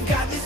I've got this